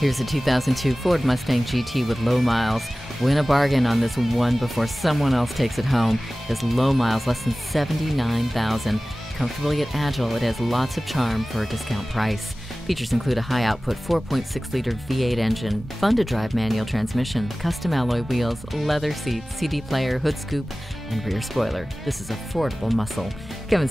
Here's a 2002 Ford Mustang GT with low miles. Win a bargain on this one before someone else takes it home. This low miles, less than 79,000. Comfortable yet agile, it has lots of charm for a discount price. Features include a high output 4.6 liter V8 engine, fun to drive manual transmission, custom alloy wheels, leather seats, CD player, hood scoop, and rear spoiler. This is affordable muscle. Come and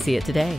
see it today.